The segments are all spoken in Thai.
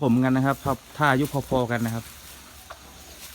ขมกันนะครับถ้าอายุพอๆกันนะครับ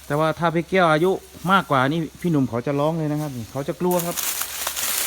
แต่ว่าถ้าพี่แก้วอายุมากกว่านี่พี่หนุ่มเขาจะร้องเลยนะครับ เขาจะกลัวครับ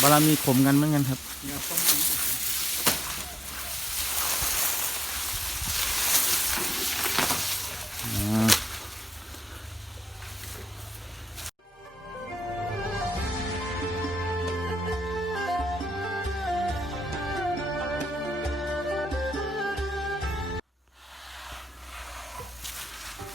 บารมีขมกันเหมือนกันครับ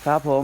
ครับผม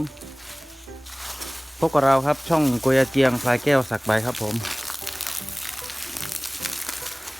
พบกับเราครับช่องโกยาเจียงพลายแก้วสักใบครับผม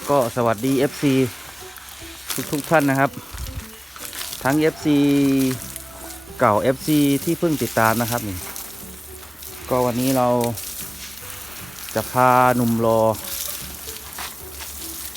ก็สวัสดี FC ทุกทุกท่านนะครับ ทั้ง FC เก่า FC ที่เพิ่งติดตามนะครับนี่ก็วันนี้เราจะพาหนุ่มรอ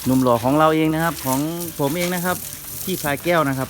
หนุ่มหล่อของเราเองนะครับ ของผมเองนะครับ ที่พลายแก้วนะครับ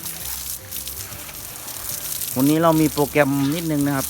วันนี้เรามีโปรแกรมนิดนึงนะครับ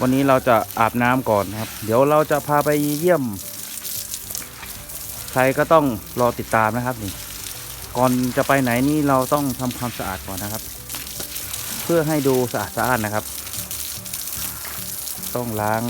วันนี้เราจะอาบน้ำก่อนนะครับ เดี๋ยวเราจะพาไปเยี่ยม ใครก็ต้องรอติดตามนะครับนี่ ก่อนจะไปไหนนี่เราต้องทำความสะอาดก่อนนะครับ เพื่อให้ดูสะอาดสะอาดนะครับ ต้องล้าง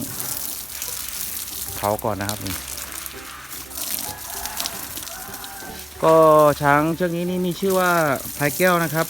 เขาก่อนนะครับนี่ก็ช้างเชือกนี้นี่มีชื่อว่าพายแก้วนะครับ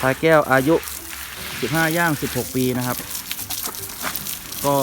พายแก้วอายุ 15 ย่าง 16 ปีนะครับ ก็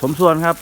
สมส่วนครับ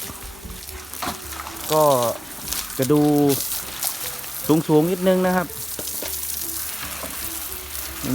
ก็จะดูสูงสูงนิดนึงนะครับ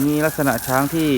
มีลักษณะช้างที่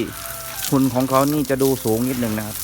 หุ่นของเขานี่จะดูสูงนิดนึงนะครับ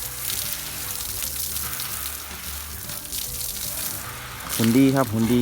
หุ่นดีครับหุ่นดี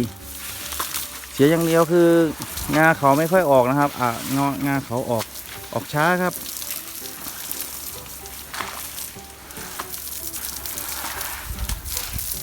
สียอย่างเดียวคืองาเขาไม่ค่อยออกนะครับ อ่างองาเขาออกออกช้าครับ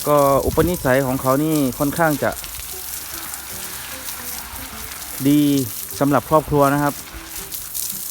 ก็อุปนิสัยของเขานี่ค่อนข้างจะ ดีสำหรับครอบครัวนะครับ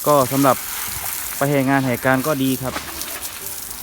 ก็สำหรับไปแห่งานแห่การก็ดีครับ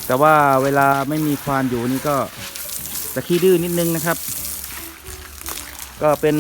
แต่ว่าเวลาไม่มีควานอยู่นี่ก็จะขี้ดื้อนิดนึงนะครับ ก็เป็น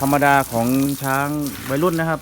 ธรรมดาของช้างวัยรุ่นนะครับ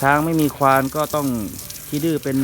ช้างไม่มีควานก็ต้องขี้ดื้อเป็น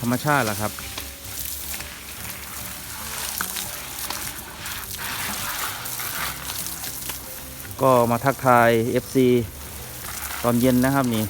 ธรรมชาติแหละครับ ก็มาทักทาย FC ตอนเย็นนะครับนี่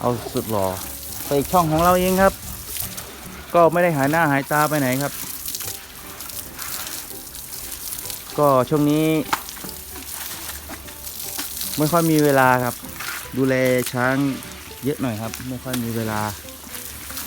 เอาสุดหล่อไปอีกช่องของเราเองครับ ก็ไม่ได้หายหน้าหายตาไปไหนครับ ก็ช่วงนี้ ไม่ค่อยมีเวลาครับ ดูแลช้างเยอะหน่อยครับ ไม่ค่อยมีเวลา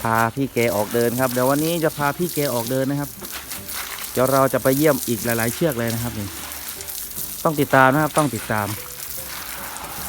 พาพี่แกออกเดินครับ เดี๋ยววันนี้จะพาพี่แกออกเดินนะครับ เดี๋ยวเราจะไปเยี่ยมอีกหลาย ๆ เชือกเลยนะครับนี่ต้องติดตามนะครับต้องติดตาม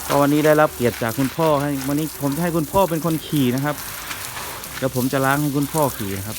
ก็วันนี้ได้รับเกียรติจากคุณพ่อให้วันนี้ผมจะให้คุณพ่อเป็นคนขี่นะครับเดี๋ยวผมจะล้างให้คุณพ่อขี่นะครับ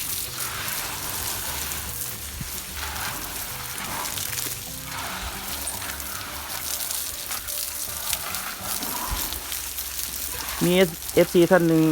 มีเอฟซีท่านหนึ่ง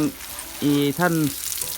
อีท่าน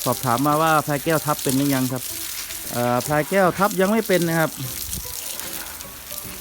สอบถามมาว่าพลายแก้วทับเป็นหรือยังครับพลายแก้วทับยังไม่เป็นนะครับ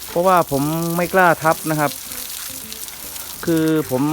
เพราะว่าผมไม่กล้าทับนะครับ คือผม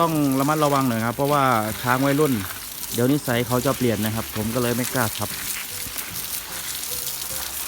ต้องระมัดระวังหน่อยครับ เพราะว่าช้างวัยรุ่น เดี๋ยวนิสัยเขาจะเปลี่ยนนะครับ ผมก็เลยไม่กล้าทับ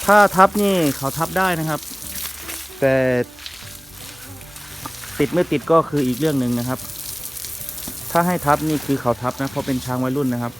ถ้าทับนี่เขาทับได้นะครับ แต่ติดไม่ติดก็คืออีกเรื่องหนึ่งนะครับ ถ้าให้ทับนี่คือเขาทับนะเพราะเป็นช้างวัยรุ่นนะครับ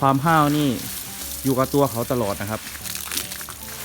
ความห้าวนี่อยู่กับตัวเขาตลอดนะครับ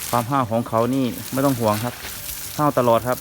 ความห้าวของเขานี่ไม่ต้องห่วงครับเข้าตลอดครับ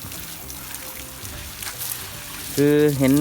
คือเห็น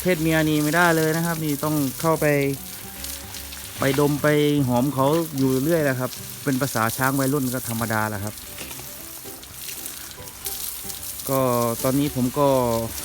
เพศเมียนี่ไม่ได้เลยนะครับ นี่ต้องเข้าไป ไปดมไปหอมเขาอยู่เรื่อยแหละครับ เป็นภาษาช้างวัยรุ่นก็ธรรมดาแหละครับ ก็ตอนนี้ผมก็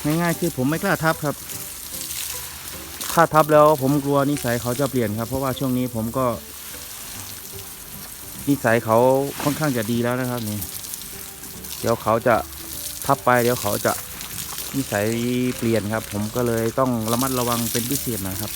ง่ายๆคือผมไม่กล้าทับครับ ถ้าทับแล้วผมกลัวนิสัยเขาจะเปลี่ยนครับ เพราะว่าช่วงนี้ผมก็ นิสัยเขาค่อนข้างจะดีแล้วนะครับนี่เดี๋ยวเขาจะทับไป เดี๋ยวเขาจะนิสัยเปลี่ยนครับ ผมก็เลยต้องระมัดระวังเป็นพิเศษนะครับ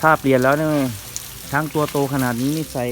ถ้าเปลี่ยนแล้วเนี่ยช้างตัวโตขนาดนี้นิสัย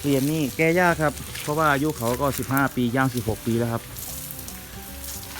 เปลี่ยนนี่แก้ยากครับ เพราะว่าอายุเขาก็ 15 ปีย่าง 16 ปีแล้วครับ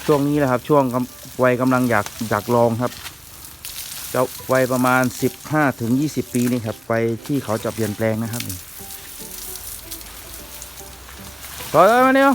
ช่วงนี้แหละครับ ช่วงวัยกำลังอยากอยากลองครับ จะวัยประมาณ 15ถึง20 ปีนี่ครับวัยที่เขาจะเปลี่ยนแปลงนะครับนี่รอเลยมาเนี่ย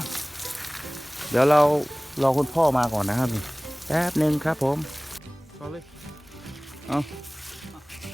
เดี๋ยวเรารอคุณพ่อมาก่อนนะครับนี่แป๊บหนึ่งครับผมรอเลยเอา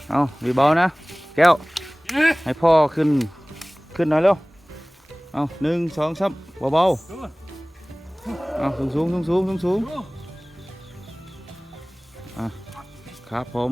เอาดีเบานะ แก้ว ให้พ่อขึ้นขึ้นหน่อยเร็ว เอาหนึ่งสองสามเบาๆเอาสูงสูงสูงสูงสูงสูงอะ ครับผม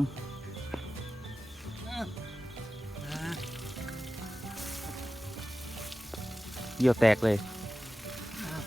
เยี่ยวแตกเลย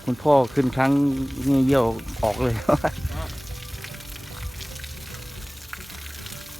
คุณพ่อขึ้นครั้งนี้เยี่ยวออกเลย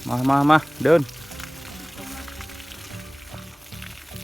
มามามาเดิน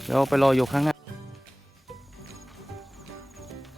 เดี๋ยวไปรออยู่ข้างหน้า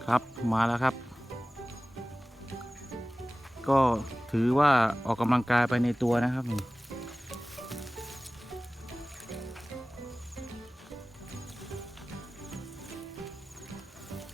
ครับมาแล้วครับ ก็ ถือว่าออกกำลังกายไปในตัวนะครับนี่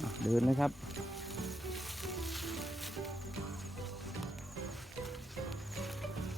อะเดินเลยครับ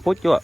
พุทธจั่ว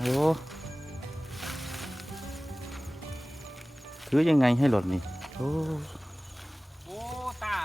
โอ้ ถือยังไงให้หล่นนี่โอ้โอ้ตา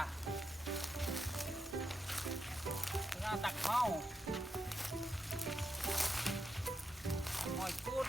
ตาตักเข้าหอยพูด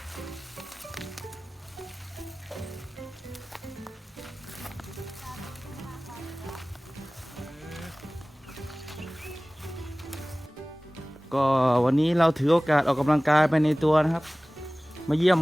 ก็วันนี้เราถือโอกาสออกกำลังกายไปในตัวนะครับ มาเยี่ยม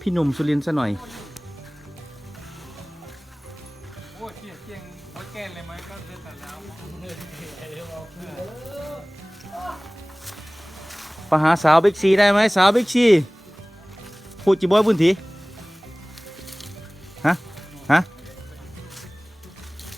พี่หนุ่มสุรินทร์ซะหน่อย ไปหาสาวบิ๊กซีได้ไหมสาวบิ๊กซีพูดจีบอยบุญถีฮะฮะ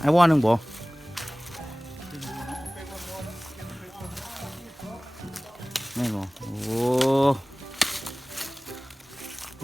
ไอ้ว่าหนึ่งบอกไม่บอกโอ้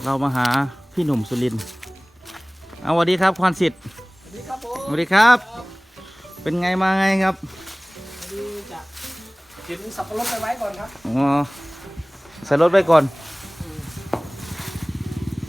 เรามาหาพี่หนุ่มสุรินเอาสวัสดีครับควานสิทธิ์สวัสดีครับผมสวัสดีครับ เป็นไงมาไงครับ เห็นสับปะรดไปไว้ก่อนครับอ๋อใส่รถไว้ก่อน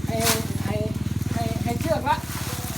ให้ให้ให้ให้เชือกละ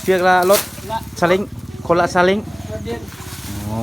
เชือกละรถละสลิงคนละสลิงรถเย็นอ๋อ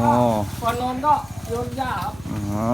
ก่อนนอนก็โยนหญ้าครับอ๋อ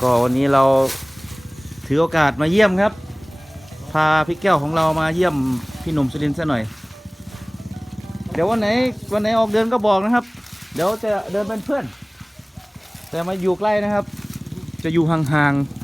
ก็วันนี้เราถือโอกาสมาเยี่ยมครับ พาพี่แก้วของเรามาเยี่ยมพี่หนุ่มสุรินทร์ซะหน่อย เดี๋ยววันไหนวันไหนออกเดินก็บอกนะครับ เดี๋ยวจะเดินเป็นเพื่อน แต่มาอยู่ใกล้นะครับ จะอยู่ห่างๆ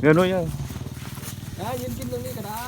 เดี๋ยวนุ้ยนะยืนกินตรงนี้ก็ได้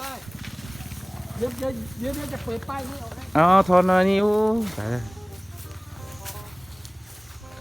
เดี๋ยวเดี๋ยวเดี๋ยวเดี๋ยวจะเปิดป้ายนี้ออกให้เอาทอนหน่อยนี่โอ้ตายแล้ว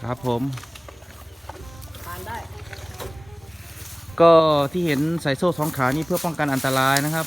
ครับผมทานได้ ก็ที่เห็นใส่โซ่สองขานี่เพื่อป้องกันอันตรายนะครับ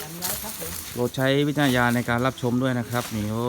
ทานได้ครับผมโปรดใช้วิจารณญาณในการรับชมด้วยนะครับนี่โอ้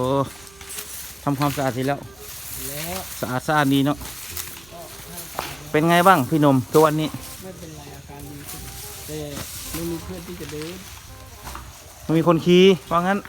ทำความสะอาดเสร็จแล้ว แล้วสะอาดสะอาดดีเนาะ ก็ให้ตาเป็นไงบ้างพี่หนมทุกวันนี้ไม่เป็นไรอาการดีขึ้นแต่ไม่มีเพื่อนที่จะเดินไม่มีคนขี่ว่างั้น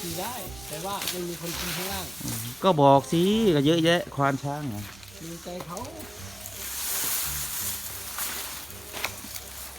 ขี่ได้ แต่ว่าไม่มีคนกินข้างล่างก็บอกสิก็เยอะแยะควานช้างอะมีใจเขา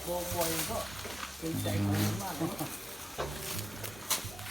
บอกบ่อยก็เป็นใจเขามากนะ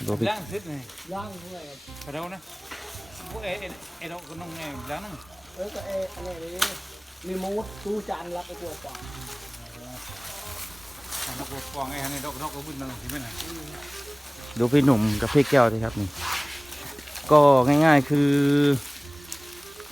ดูพี่ย่างซิดเลยย่างด้วยกระโดดนะ พวกเอเอเอ๋ดอกก็น้องแง่ย่างนั่งเออก็เออะไรนี่รีโมทตู้จานรับไปตัวกว่าดอกก็ฟองไอ้ฮันนี่ดอกดอกก็บุญนั่งที่ไม่ไหนดูพี่หนุ่มกับพี่แก้วสิครับนี่ ก็ง่ายๆคือ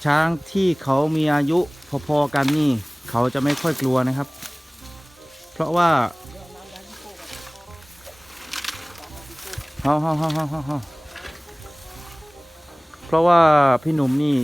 ช้างที่เขามีอายุพอๆกันนี่ เขาจะไม่ค่อยกลัวนะครับ เพราะว่าเฮาเฮาเฮาเฮาเฮา เฮาเพราะว่าพี่หนุ่มนี่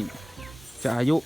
จะอายุ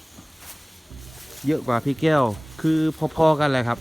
เยอะกว่าพี่แก้ว คือพอๆกันเลยครับ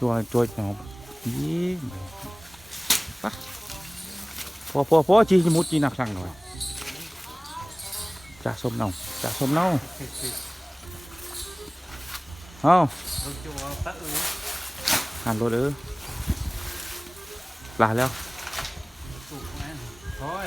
ตัวตัวหอมยี่ปะพอพอพอจีจมุดจีหนักสั่งหน่อยจ่าส้มเนาจ่าส้มเนาเอ้าเราจะว่าตะเอ๋ยหันรถเออปลาแล้วสุกไหมโอ้ ย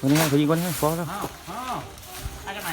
วันนี้ให้เขายิงก่อนให้ฟอแล้ว อ้าวอ้าวอะไรกันไหน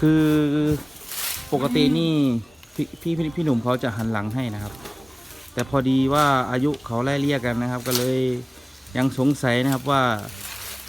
คือปกตินี่พี่พี่พี่พี่หนุ่มเขาจะหันหลังให้นะครับ แต่พอดีว่าอายุเขาไล่เรียกกันนะครับ ก็เลยยังสงสัยนะครับว่า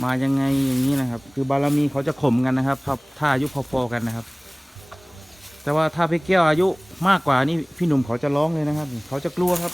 มายังไงอย่างนี้นะครับ คือบารมีเขาจะข่มกันนะครับถ้าถ้าอายุพอๆกันนะครับ แต่ว่าถ้าพี่แก้วอายุมากกว่านี่พี่หนุ่มเขาจะร้องเลยนะครับ เขาจะกลัวครับ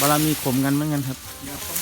บารมีข่มกันเหมือนกันครับ เดี๋ยวต้อ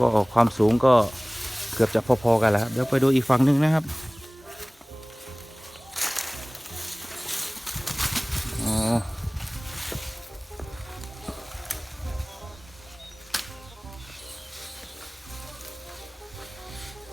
ก็ความสูงก็เกือบจะพอๆกันแล้วครับเดี๋ยวไปดูอีกฝั่งหนึ่งนะครับ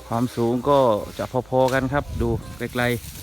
ความสูงก็จะพอๆกันครับ ดูไกลๆ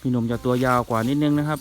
พี่หนุ่มจะตัวยาวกว่านิดนึงนะครับ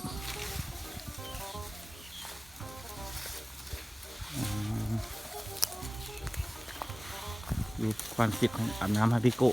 ความฟิตของอาบน้ำให้พี่โก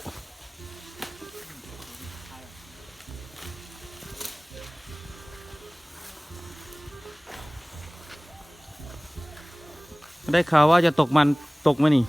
ได้ข่าวว่าจะตกมันตกไหมานี่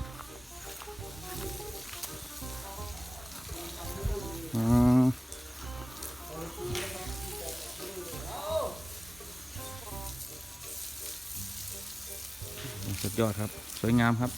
สุดยอดครับ สวยงามครับ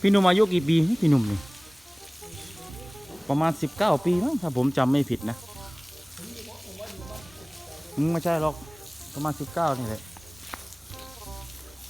พี่หนุ่มอายุกี่ปีพี่หนุ่มนี่ประมาณสิบเก้าปีมั้งถ้าผมจำไม่ผิดนะไม่ใช่หรอกประมาณสิบเก้านี่แหละ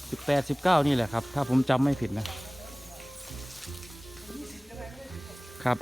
สิบแปดสิบเก้านี่แหละครับ ถ้าผมจำไม่ผิดนะ ครับ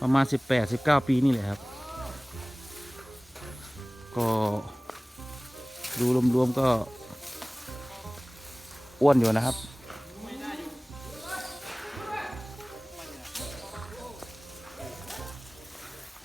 ประมาณสิบแปดสิบเก้าปีนี่แหละครับ ก็ดูรวมๆก็อ้วนอยู่นะครับ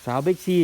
สาวเบกซี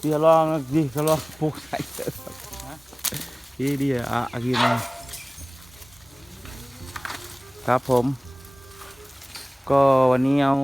เดี๋ยวลองดิเขาลองปลูกใส่เถอะดีดีอะอากินครับผม ก็วันนี้เอา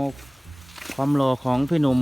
ความรอของพี่หนุ่ม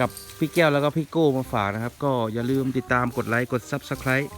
กับ พี่แก้วแล้วก็พี่โก้มาฝากนะครับ ก็อย่าลืมติดตามกดไลค์กด Subscribe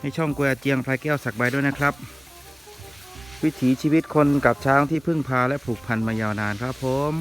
ให้ช่องกวยเจียงพายแก้วสักใบด้วยนะครับ วิถีชีวิตคนกับช้างที่พึ่งพาและผูกพันมายาวนานครับผม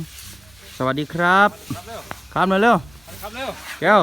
สวัสดีครับครับเร็วครับหน่อยเร็วครับเร็วแก้ว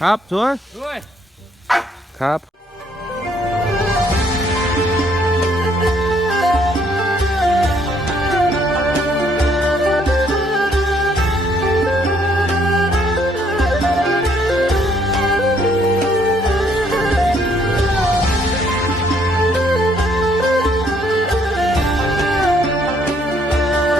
ครับสวยด้วยครับ